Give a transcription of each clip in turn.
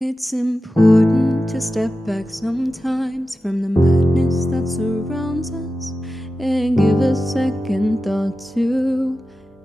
It's important to step back sometimes from the madness that surrounds us and give a second thought to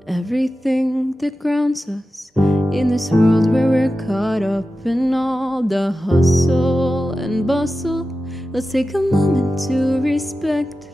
everything that grounds us in this world where we're caught up in all the hustle and bustle. Let's take a moment to respect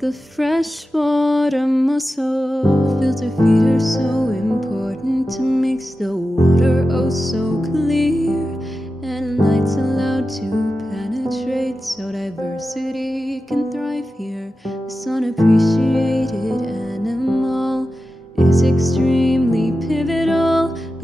the freshwater mussel. Filter feet are so important to mix the water oh so clear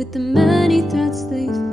but the many threats they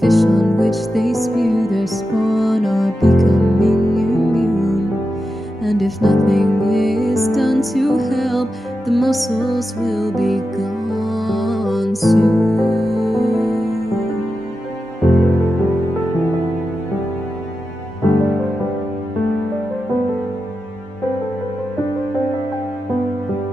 fish on which they spew their spawn are becoming immune. And if nothing is done to help, the mussels will be gone soon.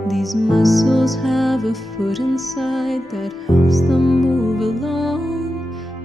These mussels have a foot inside that helps them.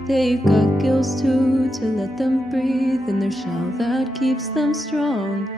They've got gills too to let them breathe in their shell that keeps them strong.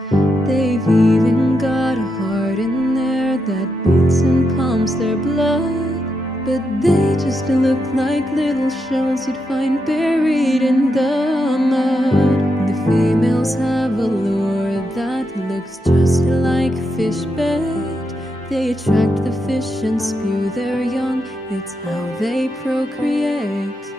They've even got a heart in there that beats and pumps their blood. But they just look like little shells you'd find buried in the mud. The females have a lure that looks just like fish bait. They attract the fish and spew their young, it's how they procreate.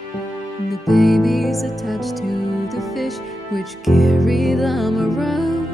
And the babies attached to the fish, which carry them around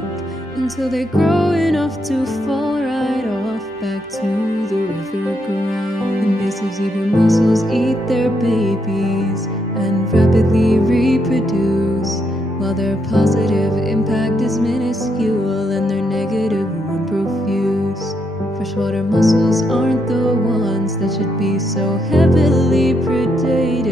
until they grow enough to fall right off back to the river ground. The invasive zebra mussels eat their babies and rapidly reproduce, while their positive impact is minuscule and their negative one profuse. Freshwater mussels aren't the ones that should be so heavily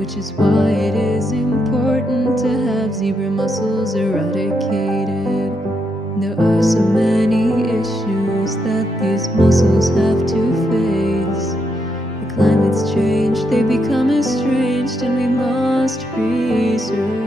which is why it is important to have zebra mussels eradicated. There are so many issues that these mussels have to face. The climate's changed, they become estranged, and we must preserve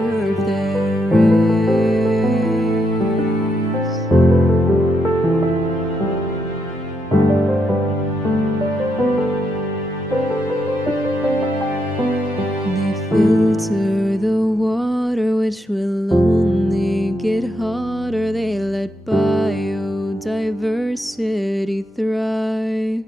filter the water, which will only get hotter. They let biodiversity thrive.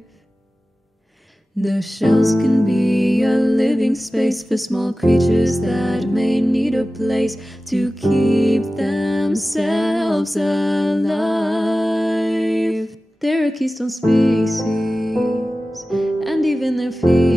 The shells can be a living space for small creatures that may need a place to keep themselves alive. They're a keystone species, and even their feces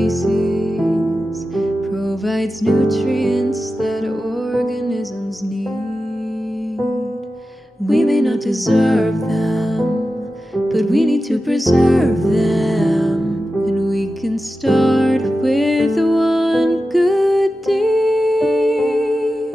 We may not deserve them, but we need to preserve them. And we can start with one good deed.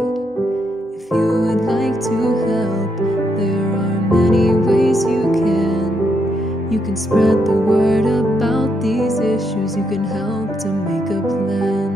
If you would like to help, there are many ways you can. You can spread the word about these issues, you can help to make a plan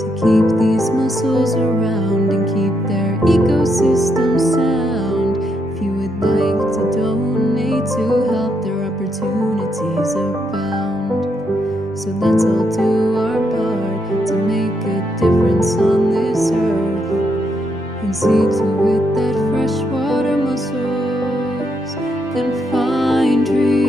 to keep these mussels around and keep their ecosystem So let's all do our part to make a difference on this earth and see to it that freshwater mussels can find trees.